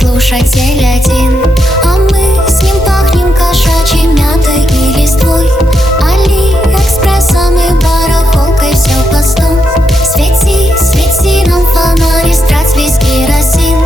слушатель один. А мы с ним пахнем кошачьей мятой и листвой. Алиэкспрессом и барахолкой все пластом Свети, свети нам фонарь, страть весь керосин